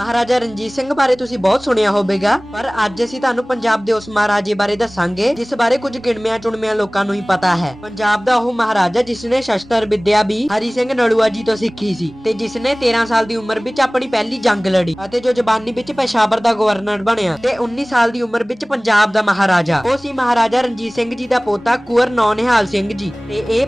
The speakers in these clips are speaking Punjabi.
ਮਹਾਰਾਜਾ ਰਣਜੀਤ ਸਿੰਘ ਬਾਰੇ ਤੁਸੀਂ ਬਹੁਤ ਸੁਣਿਆ ਹੋਵੇਗਾ, ਪਰ ਅੱਜ ਅਸੀਂ ਤੁਹਾਨੂੰ ਪੰਜਾਬ ਦੇ ਉਸ ਮਹਾਰਾਜੇ ਬਾਰੇ ਦੱਸਾਂਗੇ, ਜਿਸ ਬਾਰੇ ਕੁਝ ਗਿਣਮਿਆਂ ਚੁਣਮਿਆਂ ਲੋਕਾਂ ਨੂੰ ਹੀ ਪਤਾ ਹੈ। ਪੰਜਾਬ ਦਾ ਉਹ ਮਹਾਰਾਜਾ ਜਿਸ ਨੇ ਸ਼ਸਤਰ ਵਿੱਦਿਆ ਵੀ ਹਰੀ ਸਿੰਘ ਨਲੂਆ ਜੀ ਤੋਂ ਸਿੱਖੀ ਸੀ ਤੇ ਜਿਸ ਨੇ 13 ਸਾਲ ਦੀ ਉਮਰ ਵਿੱਚ ਆਪਣੀ ਪਹਿਲੀ ਜੰਗ ਲੜੀ ਅਤੇ ਜੋ ਜ਼ਬਾਨੀ ਵਿੱਚ ਪੇਸ਼ਾਵਰ ਦਾ ਗਵਰਨਰ ਬਣਿਆ ਤੇ 19 ਸਾਲ ਦੀ ਉਮਰ ਵਿੱਚ ਪੰਜਾਬ ਦਾ ਮਹਾਰਾਜਾ। ਉਹ ਸੀ ਮਹਾਰਾਜਾ ਰਣਜੀਤ ਸਿੰਘ ਜੀ ਦਾ ਪੋਤਾ ਕੁੰਵਰ ਨੌਨਿਹਾਲ ਸਿੰਘ ਜੀ ਤੇ ਇਹ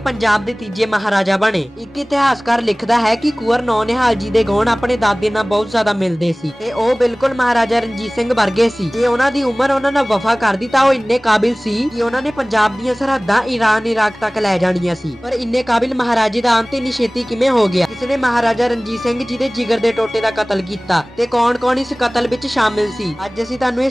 ਪੰਜਾਬ ਦੇ ਤੀਜੇ ਮਹਾਰਾਜਾ ਬਣੇ। ਇੱਕ ਇਤਿਹਾਸਕਾਰ ਲਿਖਦਾ ਹੈ ਕਿ ਕੁੰਵਰ ਨੌਨਿਹਾਲ ਜੀ ਦੇ ਗੁਣ ਆਪਣੇ ਦਾਦੇ ਨਾਲ ਬਹੁਤ ਜ਼ਿਆਦਾ ਮਿਲਦੇ ਸੀ। ਤੇ ਉਹ ਬਿਲਕੁਲ ਮਹਾਰਾਜਾ ਰਣਜੀਤ ਸਿੰਘ ਵਰਗੇ ਸੀ। ਜੇ ਉਹਨਾਂ ਦੀ ਉਮਰ ਉਹਨਾਂ ਨਾਲ ਵਫਾ ਕਰਦੀ ਤਾਂ ਉਹ ਇੰਨੇ ਕਾਬਿਲ ਸੀ ਕਿ ਉਹਨਾਂ ਨੇ ਪੰਜਾਬ ਦੀਆਂ ਸਰਹੱਦਾਂ ਈਰਾਨ, ਇਰਾਕ ਤੱਕ ਲੈ ਜਾਣੀਆਂ ਸੀ। ਪਰ ਇੰਨੇ ਕਾਬਿਲ ਮਹਾਰਾਜੇ ਦਾ ਅੰਤ ਇੰਨੀ ਛੇਤੀ ਕਿਵੇਂ ਹੋ ਗਿਆ? ਕਿਸ ਨੇ ਮਹਾਰਾਜਾ ਰਣਜੀਤ ਸਿੰਘ ਜੀ ਦੇ ਜਿਗਰ ਦੇ ਟੋਟੇ ਦਾ ਕਤਲ ਕੀਤਾ। ਤੇ ਕੌਣ-ਕੌਣ ਇਸ ਕਤਲ ਵਿੱਚ ਸ਼ਾਮਿਲ ਸੀ? ਅੱਜ ਅਸੀਂ ਤੁਹਾਨੂੰ ਇਹ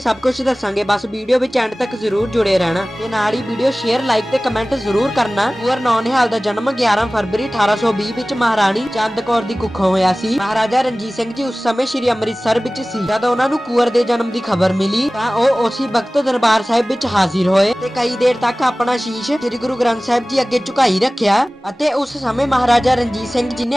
ਸਭ ਕੁਝ ਦੱਸਾਂਗੇ। ਬਸ ਵੀਡੀਓ ਵਿੱਚ ਐਂਡ ਤੱਕ ਜ਼ਰੂਰ ਜੁੜੇ ਰਹਿਣਾ। ਤੇ ਨਾਲ ਹੀ ਵੀਡੀਓ ਸ਼ੇਅਰ, ਲਾਈਕ ਤੇ ਕਮੈਂਟ ਜ਼ਰੂਰ ਕਰਨਾ। ਕੁੰਵਰ ਨੌਨਿਹਾਲ ਦਾ ਜਨਮ 11 ਫਰਵਰੀ 1820 ਵਿੱਚ ਮਹਾਰਾਣੀ ਚੰਦ ਕੌਰ ਦੀ ਕੁੱਖੋਂ ਹੋਇਆ ਸੀ। ਮਹਾਰਾਜਾ ਰਣਜੀਤ ਸਿੰਘ ਜੀ ਉਸ ਸਮੇਂ ਸ਼੍ਰੀ ਅੰਮ੍ਰਿਤਸਰ ਵਿੱਚ ਸੀ। ਜਦ ਉਹਨਾਂ ਨੂੰ ਕੁੰਵਰ ਦੇ ਜਨਮ ਦੀ ਖਬਰ ਮਿਲੀ, ਤਾਂ ਉਹ ਉਸੇ ਵਕਤ ਦਰਬਾਰ ਸਾਹਿਬ ਵਿੱਚ ਹਾਜ਼ਰ ਹੋਏ ਤੇ ਕਈ ਦੇਰ ਤੱਕ ਆਪਣਾ ਸ਼ੀਸ਼ ਸ੍ਰੀ ਗੁਰੂ ਗ੍ਰੰਥ ਸਾਹਿਬ ਜੀ ਅੱਗੇ ਝੁਕਾਈ ਰੱਖਿਆ ਅਤੇ ਉਸ ਸਮੇਂ ਮਹਾਰਾਜਾ ਰਣਜੀਤ ਸਿੰਘ ਜੀ ਨੇ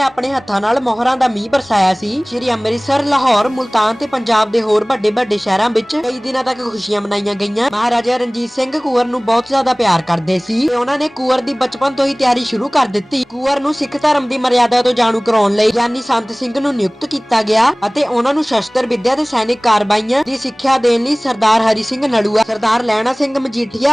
ਆਪਣੇ ਹੱਥਾਂ ਨਾਲ ਮੋਹਰਾਂ ਦਾ ਮੀਂਹ ਬਰਸਾਇਆ ਸੀ। ਸ਼੍ਰੀ ਅੰਮ੍ਰਿਤਸਰ, ਲਾਹੌਰ, ਮੁਲਤਾਨ ਤੇ ਪੰਜਾਬ ਦੇ ਹੋਰ ਵੱਡੇ ਵੱਡੇ ਸ਼ਹਿਰਾਂ ਵਿੱਚ ਕਈ ਦਿਨਾਂ ਤੱਕ ਖੁਸ਼ੀਆਂ ਮਨਾਈਆਂ ਗਈਆਂ। ਮਹਾਰਾਜਾ ਰਣਜੀਤ ਸਿੰਘ ਕੁੰਵਰ ਨੂੰ ਬਹੁਤ ਜ਼ਿਆਦਾ ਪਿਆਰ ਕਰਦੇ ਸੀ ਤੇ ਉਹਨਾਂ ਨੇ ਕੁੰਵਰ ਦੀ ਬਚਪਨ ਤੋਂ ਹੀ ਤਿਆਰੀ ਸ਼ੁਰੂ ਕਰ ਦਿੱਤੀ। ਕੁੰਵਰ ਨੂੰ ਸਿੱਖ ਧਰਮ ਦੀ ਮਰਿਆਦਾ ਤੋਂ ਜਾਣੂ ਕਰਾਉਣ ਲਈ ਗਿਆਨੀ ਸੰਤ ਸਿੰਘ ਨੂੰ ਨਿਯੁਕਤ ਕੀਤਾ ਗਿਆ ਅਤੇ ਉਹਨਾਂ ਨੂੰ ਸ਼ਸਤਰ ਵਿੱਦਿਆ ਤੇ ਸੈਨਿਕ ਕਾਰਵਾਈਆਂ ਦੀ ਸਿੱਖਿਆ ਦੇਣ ਲਈ ਸਰਦਾਰ ਹਰੀ ਸਿੰਘ ਨਲੂਆ, ਸਰਦਾਰ ਲੈਣਾ ਸਿੰਘ ਮਜੀਠੀਆ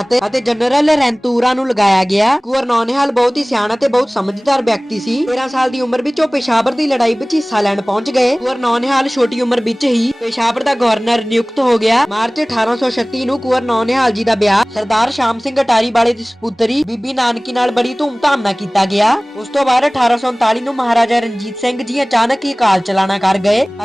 ਅਤੇ ਅਤੇ ਜਨਰਲ ਰੈਂਤੂਰਾ ਨੂੰ ਲਗਾਇਆ ਗਿਆ। ਕੁੰਵਰ ਨੌਨਿਹਾਲ ਬਹੁਤ ਹੀ ਸਿਆਣਾ ਤੇ ਬਹੁਤ ਸਮਝਦਾਰ ਵਿਅਕਤੀ ਸੀ। 13 ਸਾਲ ਦੀ ਉਮਰ ਵਿੱਚ ਉਹ ਪੇਸ਼ਾਵਰ ਦੀ ਲੜਾਈ ਵਿੱਚ ਹਿੱਸਾ ਲੈਣ ਪਹੁੰਚ ਗਏ। ਕੁੰਵਰ ਨੌਨਿਹਾਲ ਛੋਟੀ ਉਮਰ ਵਿੱਚ ਹੀ ਪੇਸ਼ਾਵਰ ਦਾ ਗਵਰਨਰ ਨਿਯੁਕਤ ਹੋ ਗਿਆ। ਮਾਰਚ 1836 ਨੂੰ ਕੁਵਰ ਨੌਨਿਹਾਲ ਜੀ ਦਾ ਵਿਆਹ ਸਰਦਾਰ ਸ਼ਾਮ ਸਿੰਘ ਅਟਾਰੀ ਵਾਲੇ ਦੀ ਸੁਪੁੱਤਰੀ ਬੀਬੀ ਨਾਨਕੀ ਨਾਲ ਬੜੀ ਧੂਮਧਾਮ ਨਾਲ ਕੀਤਾ ਗਿਆ। ਉਸ ਤੋਂ ਬਾਅਦ 1839 ਨੂੰ ਮਹਾਰਾਜਾ ਰਣਜੀਤ ਸਿੰਘ ਜੀ ਅਚਾਨਕ ਹੀ ਕਾਲ ਚਲਾਣਾ ਕਰ ਗਏ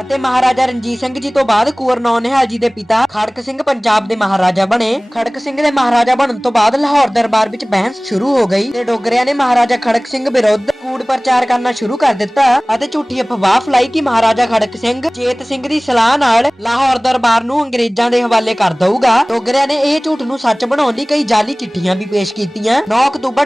ਅਤੇ ਮਹਾਰਾਜਾ ਰਣਜੀਤ ਸਿੰਘ ਜੀ ਤੋਂ ਬਾਅਦ ਕੁੰਵਰ ਨੌਨਿਹਾਲ ਜੀ ਦੇ ਪਿਤਾ ਖੜਕ ਸਿੰਘ ਪੰਜਾਬ ਦੇ ਮਹਾਰਾਜਾ ਬਣੇ। ਖੜਕ ਸਿੰਘ ਦੇ ਮਹਾਰਾਜਾ ਬਣਨ ਤੋਂ ਬਾਅਦ ਲਾਹੌਰ ਦਰਬਾਰ ਵਿੱਚ ਬਹਿਸ ਸ਼ੁਰੂ ਹੋ ਗਈ ਤੇ ਡੋਗਰਿਆਂ ਨੇ ਮਹਾਰਾਜਾ ਖੜਕ ਸਿੰਘ ਵਿਰੁੱਧ ਕੂੜ ਪ੍ਰਚਾਰ ਕਰਨਾ ਸ਼ੁਰੂ ਕਰ ਦਿੱਤਾ ਅਤੇ ਝੂਠੀ ਅਫਵਾਹ ਫਲਾਈ ਕਿ ਮਹਾਰਾਜਾ ਖੜਕ ਸਿੰਘ ਚੇਤ ਸਿੰਘ ਦੀ ਸਲਾਹ ਨਾਲ ਲਾਹੌਰ ਦਰਬਾਰ ਨੂੰ ਅੰਗਰੇਜ਼ਾਂ ਦੇ ਹਵਾਲੇ ਕਰ ਦਊਗਾ। ਡੋਗਰਿਆਂ ਨੇ ਇਹ ਝੂਠ ਨੂੰ ਸੱਚ ਬਣਾਉਣ ਲਈ ਕਈ ਜਾਲੀ ਚਿੱਠੀਆਂ ਵੀ ਪੇਸ਼ ਕੀਤੀਆਂ। 9 ਅਕਤੂਬਰ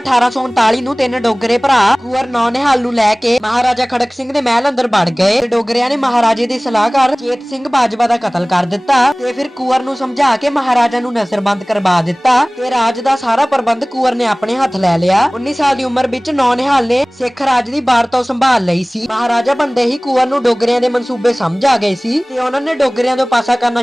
1839 ਨੂੰ ਤਿੰਨ ਡੋਗਰੇ ਭਰਾ ਕੁੰਵਰ ਨੌਨਿਹਾਲ ਨੂੰ ਲੈ ਕੇ ਮਹਾਰਾਜਾ ਖੜਕ ਸਿੰਘ ਦੇ ਮਹਿਲ ਅੰਦਰ ਵੜ ਗਏ। ਤੇ ਡੋਗਰਿਆਂ ਨੇ ਮਹਾਰਾਜੇ ਦੇ ਸਲਾਹਕਾਰ ਚੇਤ ਸਿੰਘ ਬਾਜਵਾ ਦਾ ਕਤਲ ਕਰ ਦਿੱਤਾ ਤੇ ਫਿਰ ਕੁੰਵਰ ਨੂੰ ਸਮਝਾ ਕੇ ਮਹਾਰਾਜਾ ਨੂੰ ਨਜ਼ਰਬੰਦ ਕਰਵਾ ਦਿੱਤਾ ਤੇ ਰਾਜ ਦਾ ਸਾਰਾ ਪ੍ਰਬੰਧ ਕੁੰਵਰ ਨੇ ਆਪਣੇ ਹੱਥ ਲੈ ਲਿਆ। 19 ਸਾਲ ਦੀ ਉਮਰ ਵਿੱਚ ਨੌਨਿਹਾਲ ਨੇ ਸਿੱਖ ਰਾਜ ਦੀ ਵਾਰਤਾ ਸੰਭਾਲ ਲਈ ਸੀ। ਮਹਾਰਾਜਾ ਬੰਦੇ ਹੀ ਕੁੰਵਰ ਨੂੰ ਡੋਗਰਿਆਂ ਦੇ ਮਨਸੂਬੇ ਸਮਝ ਆ ਗਏ ਸੀ ਤੇ ਉਹਨਾਂ ਨੇ ਡੋਗਰਿਆਂ ਤੋਂ ਪਾਸਾ ਕਰਨਾ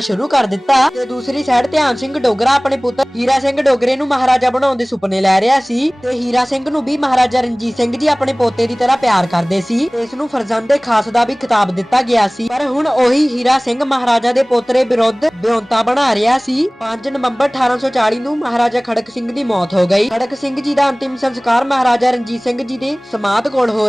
ਸ਼ੁਰੂ ਕਰ ਦਿੱਤਾ ਤੇ ਦੂਸਰੀ ਸਾਈਡ ਧਿਆਨ ਸਿੰਘ ਡੋਗਰਾ ਆਪਣੇ ਪੁੱਤਰ ਹੀਰਾ ਸਿੰਘ ਡੋਗਰੇ ਨੂੰ ਮਹਾਰਾਜਾ ਬਣਾਉਣ ਦੇ ਸੁਪਨੇ ਲੈ ਰਿਹਾ ਸੀ ਤੇ ਹੀਰਾ ਸਿੰਘ ਨੂੰ ਵੀ ਮਹਾਰਾਜਾ ਰਣਜੀਤ ਸਿੰਘ ਜੀ ਆਪਣੇ ਪੋਤੇ ਦੀ ਤਰ੍ਹਾਂ ਪਿਆਰ ਕਰਦੇ ਸੀ। ਇਸ ਨੂੰ ਫਰਜ਼ੰਦੇ ਖਾਸ ਦਾ ਵੀ ਖਿਤਾਬ ਦਿੱਤਾ ਗਿਆ ਸੀ। ਪਰ ਹੁਣ ਉਹੀ ਹੀਰਾ ਸਿੰਘ ਮਹਾਰਾਜਾ ਦੇ ਪੋਤਰੇ ਵਿਰੁੱਧ ਬਿਉਂਤਾ ਬਣਾ ਰਿਹਾ ਸੀ। 5 ਨਵੰਬਰ 1840 ਨੂੰ ਮਹਾਰਾਜਾ ਖੜਕ ਸਿੰਘ ਦੀ ਮੌਤ ਹੋ ਗਈ। ਖੜਕ ਸਿੰਘ ਜੀ ਦਾ ਅੰਤਿਮ ਸੰਸਕਾਰ ਮਹਾਰਾਜਾ ਰਣਜੀਤ ਸਿੰਘ ਜੀ ਦੇ ਸਮਾਧ ਕੋਲ ਹੋ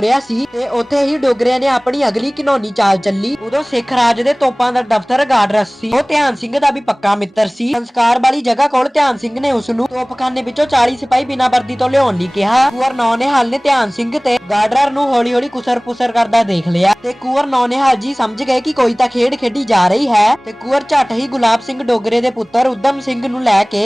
ਰਿਹਾ ਸੀ ਤੇ ਉੱਥੇ ਹੀ ਡੋਗਰਿਆਂ ਨੇ ਆਪਣੀ ਅਗਲੀ ਘਿਨੌਨੀ ਚਾਲ ਚੱਲੀ। ਉਦੋਂ ਸਿੱਖ ਰਾਜ ਦੇ ਤੋਪਾਂ ਦਾ ਦਫ਼ਤਰ ਗਾਰਡਰਸ ਸੀ। ਉਹ ਧਿਆਨ ਸਿੰਘ ਦਾ ਵੀ ਪੱਕਾ ਮਿੱਤਰ ਸੀ। ਸੰਸਕਾਰ ਵਾਲੀ ਜਗ੍ਹਾ ਕੋਲ ਧਿਆਨ ਸਿੰਘ ਨੇ ਉਸ ਨੂੰ ਤੋਪਖਾਨੇ ਵਿੱਚੋਂ 40 ਸਿਪਾਹੀ ਬਿਨਾਂ ਵਰਦੀ ਤੋਂ ਲਿਆਉਣ ਲਈ ਕਿਹਾ। ਕੁੰਵਰ ਨੌਨਿਹਾਲ ਨੇ ਧਿਆਨ ਸਿੰਘ ਤੇ ਗਾਰਡਰ ਨੂੰ ਹੌਲੀ-ਹੌਲੀ ਕੁਸਰ-ਪੁਸਰ ਕਰਦਾ ਦੇਖ ਲਿਆ ਤੇ ਕੁੰਵਰ ਨੌਨਿਹਾਲ ਜੀ ਸਮਝ ਗਏ ਕਿ ਕੋਈ ਤਾਂ ਖੇਡ ਖੇਡੀ ਜਾ ਰਹੀ ਹੈ ਤੇ ਕੁਵਰ ਝੱਟ ਹੀ ਗੁਲਾਬ ਸਿੰਘ ਡੋਗਰੇ ਦੇ ਪੁੱਤਰ ਉਦਮ ਸਿੰਘ ਨੂੰ ਲੈ ਕੇ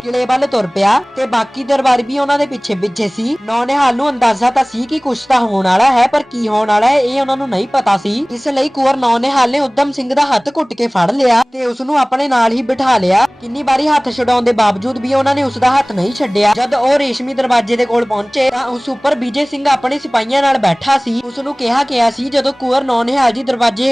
ਕਿਲੇ ਵੱਲ ਤੁਰ ਪਿਆ ਤੇ ਬਾਕੀ ਦਰਬਾਰੀ ਵੀ ਉਹਨਾਂ ਦੇ ਪਿੱਛੇ-ਪਿੱਛੇ ਸੀ। ਨੌਨਿਹਾਲ ਨੂੰ ਅੰਦਾਜ਼ਾ ਤਾਂ ਸੀ ਕਿ ਕੁਛ ਤਾਂ ਹੋਣ ਵਾਲਾ ਹੈ, ਪਰ ਕੀ ਹੋਣ ਵਾਲਾ ਹੈ ਇਹ ਉਹਨਾਂ ਨੂੰ ਨਹੀਂ ਪਤਾ ਸੀ। ਇਸ ਲਈ ਕੁੰਵਰ ਨੌਨਿਹਾਲ ਨੇ ਉਦਮ ਸਿੰਘ ਦਾ ਹੱਥ ਘੁੱਟ ਕੇ ਫੜ ਲਿਆ ਤੇ ਉਸ ਨੂੰ ਆਪਣੇ ਨਾਲ ਹੀ ਬਿਠਾ ਲਿਆ। ਕਿੰਨੀ ਵਾਰੀ ਹੱਥ ਛਡਾਉਣ ਦੇ ਬਾਵਜੂਦ ਵੀ ਉਹਨਾਂ ਨੇ ਉਸ ਦਾ ਹੱਥ ਨਹੀਂ ਛੱਡਿਆ। ਜਦ ਉਹ ਰੇਸ਼ਮੀ ਦਰਵਾਜ਼ੇ ਦੇ ਕੋਲ ਪਹੁੰਚੇ ਤਾਂ ਉਸ ਉੱਪਰ ਵਿਜੇ ਸਿੰਘ ਆਪਣੇ ਸਿਪਾਹੀਆਂ ਨਾਲ ਬੈਠਾ ਸੀ। ਉਸ ਨੂੰ ਕਿਹਾ ਗਿਆ ਸੀ ਜਦੋਂ ਕੁਵਰ ਨੌਨਿਹਾਲ ਜੀ ਦਰਵਾਜ਼ੇ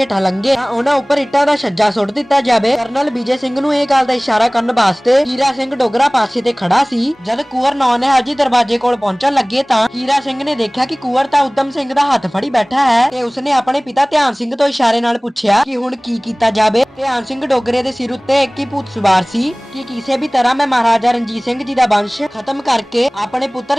ਹੇਠਾਂ ਲੰਘੇ ਤਾਂ ਉਹਨਾਂ ਉੱਪਰ ਇੱਟਾਂ ਦਾ ਛੱਜਾ ਸੁੱਟ ਦਿੱਤਾ ਜਾਵੇ। ਕਰਨਲ ਵਿਜੇ ਸਿੰਘ ਨੂੰ ਇਹ ਗੱਲ ਦਾ ਇਸ਼ਾਰਾ ਕਰਨ ਵਾਸਤੇ ਹੀਰਾ ਸਿੰਘ ਡੋਗਰਾ ਪਾਸੇ ਤੇ ਖੜਾ ਸੀ। ਜਦ ਕੁੰਵਰ ਨੌਨਿਹਾਲ ਜੀ ਦਰਵਾਜ਼ੇ ਕੋਲ ਪਹੁੰਚਣ ਲੱਗੇ ਤਾਂ ਹੀਰਾ ਸਿੰਘ ਨੇ ਦੇਖਿਆ ਕਿ ਕੁੰਵਰ ਤਾਂ ਉਦਮ ਸਿੰਘ ਦਾ ਹੱਥ ਫੜੀ ਬੈਠਾ ਹੈ ਤੇ ਉਸਨੇ ਆਪਣੇ ਪਿਤਾ ਧਿਆਨ ਸਿੰਘ ਤੋਂ ਇਸ਼ਾਰੇ ਨਾਲ ਪੁੱਛਿਆ ਕਿ ਹੁਣ ਕੀ ਕੀਤਾ ਜਾਵੇ। ਧਿਆਨ ਸਿੰਘ ਡੋਗਰੇ ਦੇ ਸਿਰ ਉੱਤੇ ਇੱਕ ਹੀ ਭੂਤ ਸਵਾਰ ਸੀ ਕਿ ਕਿਸੇ ਵੀ ਤਰ੍ਹਾਂ ਮੈਂ ਮਹਾਰਾਜਾ ਰਣਜੀਤ ਸਿੰਘ ਜੀ ਦਾ ਵੰਸ਼ ਖਤਮ ਕਰਕੇ ਆਪਣੇ ਪੁੱਤਰ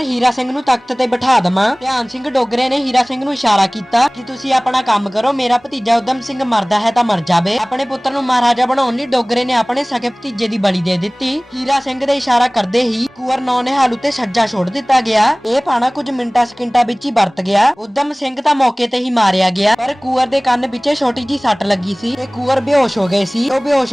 ਹੀਰਾ ਸਿੰਘ ਨੂੰ ਤਖਤ ਤੇ ਬਿਠਾ ਦਵਾਂ। ਧਿਆਨ ਸਿੰਘ ਡੋਗਰੇ ਨੇ ਹੀਰਾ ਸਿੰਘ ਨੂੰ ਇਸ਼ਾਰਾ ਕੀਤਾ ਕਿ ਤੁਸੀਂ ਆਪਣਾ ਕੰਮ ਕਰੋ, ਮੇਰਾ ਭਤੀਜਾ ਉਦਮ ਸਿੰਘ ਮਰਦਾ ਹੈ ਤਾਂ ਮਰ ਜਾਵੇ। ਆਪਣੇ ਪੁੱਤਰ ਨੂੰ ਮਹਾਰਾਜਾ ਬਣਾਉਣ ਲਈ ਡੋਗਰੇ ਨੇ ਆਪਣੇ ਸਕੇ ਭਤੀਜੇ ਦੀ ਬਲੀ ਦੇ ਦਿੱਤੀ। ਹੀਰਾ ਸਿੰਘ ਦੇ ਇਸ਼ਾਰਾ ਕਰਦੇ ਹੀ ਕੁੰਵਰ ਨੌਨਿਹਾਲ ਉੱਤੇ ਸੱਜਾ ਛੋੜ ਦਿੱਤਾ ਗਿਆ। ਇਹ ਪਾਣਾ ਕੁਝ ਮਿੰਟਾਂ ਸਕਿੰਟਾਂ ਵਿੱਚ ਹੀ ਵਰਤ ਗਿਆ। ਉਦਮ ਸਿੰਘ ਤਾਂ ਮੌਕੇ ਤੇ ਹੀ ਮਾਰਿਆ ਗਿਆ, ਪਰ ਕੁੰਵਰ ਦੇ ਕੰਨ ਪਿੱਛੇ ਛੋਟੀ ਜੀ ਸੱਟ ਲੱਗੀ ਸੀ ਤੇ ਕੁੰਵਰ ਬੇਹੋਸ਼ ਹੋ ਗਏ ਸੀ। ਉਹ ਬੇਹੋਸ਼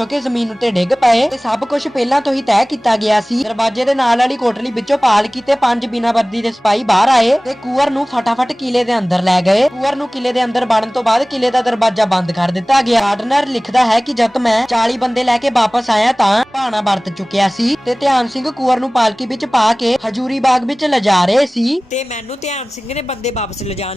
ਹੋ ਕੇ ਜ਼ਮੀਨ ਉੱਤੇ ਡਿੱਗ ਪਏ ਤੇ ਸਭ ਕੁਝ ਪਹਿਲਾਂ ਤੋਂ ਹੀ ਤੈਅ ਕੀਤਾ ਗਿਆ ਸੀ। ਦਰਵਾਜ਼ੇ ਦੇ ਨਾਲ ਵਾਲੀ ਕੋਟਲੀ ਵਿੱਚੋਂ ਪਾਲ ਕੀਤੇ ਪੰਜ ਬਿਨਾਂ ਵਰਦੀ ਦੇ ਸਿਪਾਹੀ ਬਾਹਰ ਆਏ ਤੇ ਕੁੰਵਰ ਨੂੰ ਫਟਾਫਟ ਕਿਲੇ ਦੇ ਅੰਦਰ ਲੈ ਗਏ। ਕੁੰਵਰ ਨੂੰ ਕਿਲੇ ਦੇ ਅੰਦਰ ਵੜਨ ਤੋਂ ਬਾਅਦ ਕਿਲੇ ਦਾ ਦਰਵਾਜ਼ਾ ਬੰਦ ਕਰ ਦਿੱਤਾ ਗਿਆ। ਗਾਰਡਨਰ ਲਿਖਦਾ ਹੈ ਕਿ ਜਦ ਮੈਂ 40 ਬੰਦੇ ਲੈ ਕੇ ਵਾਪਸ ਆਇਆ ਤਾਂ ਭਾਣਾ ਵਰਤ ਚੁੱਕਿਆ ਸੀ ਤੇ ਧਿਆਨ ਸਿੰਘ ਕੁੰਵਰ ਨੂੰ ਪਾਲਕੀ ਵਿੱਚ ਪਾ ਕੇ ਹਜੂਰੀ ਬਾਗ ਵਿੱਚ ਲਿਜਾ ਰਹੇ ਸੀ। ਤੇ ਮੈਨੂੰ ਧਿਆਨ ਸਿੰਘ ਨੇ ਬੰਦੇ ਵਾਪਸ ਲਿਜਾਣ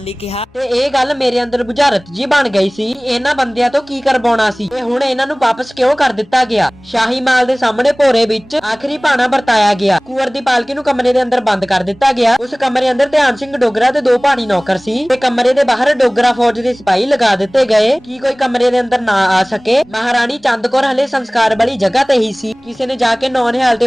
ਲਈ ਕਿਹਾ। ਤੇ ਇਹ ਗੱਲ ਮੇਰੇ ਅੰਦਰ ਬੁਝਾਰਤ ਜੀ ਬਣ ਗਈ ਸੀ। ਕਿ ਇਹਨਾਂ ਬੰਦਿਆਂ ਤੋਂ ਕੀ ਕਰਵਾਉਣਾ ਸੀ? ਤੇ ਹੁਣ ਇਹਨਾਂ ਨੂੰ ਵਾਪਸ ਕਿਉਂ ਕਰ ਦਿੱਤਾ ਗਿਆ? ਸ਼ਾਹੀ ਮਾਲ ਦੇ ਸਾਹਮਣੇ ਭੋਰੇ ਵਿੱਚ ਆਖਰੀ ਭਾਣਾ ਵਰਤਾਇਆ ਗਿਆ। ਕੁੰਵਰ ਦੀ ਪਾਲਕੀ ਨੂੰ ਕਮਰੇ ਦੇ ਅੰਦਰ ਬੰਦ ਕਰ ਦਿੱਤਾ ਗਿਆ। ਉਸ ਕਮਰੇ ਅੰਦਰ ਧਿਆਨ ਸਿੰਘ ਡੋਗਰਾ ਤੇ ਦੋ ਭਾਣੀ ਨੌਕਰ ਸੀ। ਤੇ ਕਮਰੇ ਦੇ ਬਾਹਰ ਡੋਗਰਾ ਫੌਜ ਦੇ ਸਿਪਾਹੀ ਲਗਾ ਦਿੱਤੇ ਗਏ। ਕੀ ਕੋਈ ਕਮਰੇ ਦੇ ਅੰਦਰ ਨਾ ਆ ਸਕੇ। ਮਹਾਰਾਣੀ ਚੰਦ ਕੌਰ ਹਲੇ ਸੰਸਕਾਰ ਵਾਲੀ ਜਗ੍ਹਾ ਤੇ ਹੀ ਸੀ। ਕਿਸੇ ਨੇ ਜਾ ਕੇ ਨੌਨਿਹਾਲ ਤੇ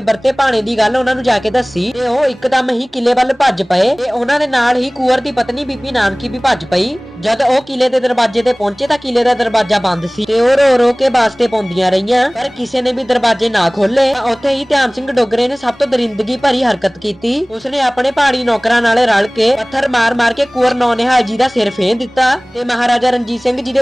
ਵਰਤੇ ਭਾਣੇ ਦੀ ਗੱਲ ਉਹਨਾਂ ਨੂੰ ਜਾ ਕੇ ਦੱਸੀ ਤੇ ਉਹ ਇੱਕਦਮ ਹੀ ਕਿਲੇ ਵੱਲ ਭੱਜ ਪਏ ਤੇ ਉਹਨਾਂ ਦੇ ਨਾਲ ਹੀ ਕੁੰਵਰ ਦੀ ਪਤਨੀ ਬੀਬੀ ਨਾਨਕੀ ਵੀ ਭੱਜ ਪਈ। ਜਦ ਉਹ ਕਿਲੇ ਦੇ ਦਰਵਾਜ਼ੇ ਤੇ ਪਹੁੰਚੇ ਤਾਂ ਕਿਲੇ ਦਾ ਦਰਵਾਜ਼ਾ ਬੰਦ ਸੀ ਤੇ ਉਹ ਰੋ ਰੋ ਕੇ ਵਾਸਤੇ ਪਾਉਂਦੀਆਂ ਰਹੀਆਂ। ਪਰ ਕਿਸੇ ਨੇ ਵੀ ਦਰਵਾਜ਼ੇ ਨਾ ਖੋਲੇ ਉੱਥੇ ਹੀ ਧਿਆਨ ਸਿੰਘ ਡੋਗਰੇ ਨੇ ਸਭ ਤੋਂ ਦਰਿੰਦਗੀ ਭਰੀ ਹਰਕਤ ਕੀਤੀ। ਉਸਨੇ ਆਪਣੇ ਪਹਾੜੀ ਨੌਕਰਾਂ ਨਾਲ ਰਲ ਕੇ ਪੱਥਰ ਮਾਰ-ਮਾਰ ਕੇ ਕੁੰਵਰ ਨੌਨਿਹਾਲ ਜੀ ਦਾ ਸਿਰ ਫੇਂ ਦਿੱਤਾ ਤੇ ਮਹਾਰਾਜਾ ਰਣਜੀਤ ਸਿੰਘ ਜੀ ਦੇ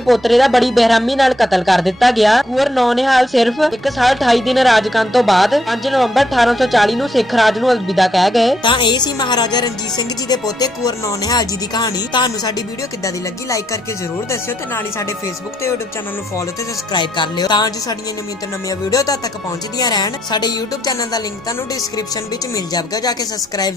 ਪੋਤਰੇ ਦਾ ਬੜੀ ਬੇਰਹਿਮੀ ਨਾਲ ਕਤਲ ਕਰ ਦਿੱਤਾ ਗਿਆ। ਕੁੰਵਰ ਨੌਨਿਹਾਲ ਸਿਰਫ 1 ਸਾਲ 28 ਦਿਨ ਰਾਜ ਕਰਨ ਤੋਂ ਬਾਅਦ 5 ਨਵੰਬਰ 1840 ਨੂੰ ਸਿੱਖ ਰਾਜ ਨੂੰ ਅਲਵਿਦਾ ਕਹਿ ਗਏ। ਤਾਂ ਇਹ ਸੀ ਮਹਾਰਾਜਾ ਰਣਜੀਤ ਸਿੰਘ ਜੀ ਦੇ ਪੋਤੇ ਕੁੰਵਰ ਨੌਨਿਹਾਲ ਜੀ ਦੀ ਕਹਾਣੀ। ਤੁਹਾਨੂੰ ਸਾਡੀ ਵੀਡੀਓ ਕਿੱਦਾਂ ਦੀ ਲੱਗੀ ਲਾਈਕ ਕਰਕੇ ਜ਼ਰੂਰ ਦੱਸਿਓ ਤੇ ਨਾਲ ਹੀ ਸਾਡੇ ਫੇਸਬੁੱਕ ਤੇ YouTube ਚੈਨਲ ਨੂੰ ਫੋਲੋ ਤੇ ਸਬਸਕ੍ਰਾਈਬ ਕਰ ਲਿਓ ਤਾਂ ਜੋ ਸਾਡੀਆਂ ਨਵੀਆਂ ਤੋਂ ਨਵੀਆਂ ਵੀਡੀਓ ਤੁਹਾਡੇ ਤੱਕ ਪਹੁੰਚਦੀਆਂ ਰਹਿਣ। ਸਾਡੇ YouTube ਚੈਨਲ ਦਾ ਲਿੰਕ ਤੁਹਾਨੂੰ ਡਿਸਕ੍ਰਿਪਸ਼ਨ ਵਿੱਚ ਮਿਲ ਜਾਵੇਗਾ, ਜਾ ਕੇ ਸਬਸਕ੍ਰਾਈਬ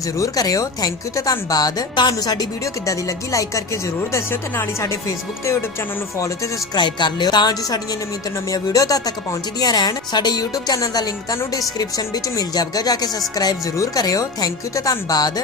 ਜ਼ਰੂਰ ਕਰਿਓ। ਥੈਂਕ ਯੂ ਤੇ ਧੰਨਵਾਦ। ਤੁਹਾਨੂੰ ਸਾਡੀ ਵੀਡੀਓ ਕਿੱਦਾਂ ਦੀ ਲੱਗੀ ਲਾਈਕ ਕਰਕੇ ਜ਼ਰੂਰ ਦੱਸਿਓ ਤੇ ਨਾਲ ਹੀ ਸਾਡੇ ਫੇਸਬੁੱਕ ਤੇ YouTube ਚੈਨਲ ਨੂੰ ਫੋਲੋ ਤੇ ਸਬਸਕ੍ਰਾਈਬ ਕਰ ਲਿਓ ਤਾਂ ਜੋ ਸਾਡੀਆਂ ਨਵੀਂ ਤੋਂ ਨਵੀਆਂ ਵੀਡੀਓ ਤੁਹਾਡੇ ਤੱਕ ਪਹੁੰਚਦੀਆਂ ਰਹਿਣ। ਸਾਡੇ YouTube ਚੈਨਲ ਦਾ ਲਿੰਕ ਤੁਹਾਨੂੰ ਡਿਸਕ੍ਰਿਪਸ਼ਨ ਵਿੱਚ ਮਿਲ ਜਾਵੇਗਾ, ਜਾ ਕੇ ਸਬਸਕ੍ਰਾਈਬ ਜ਼ਰੂਰ ਕਰਿਓ। ਥੈਂਕ ਯੂ ਤੇ ਧੰਨਵਾਦ।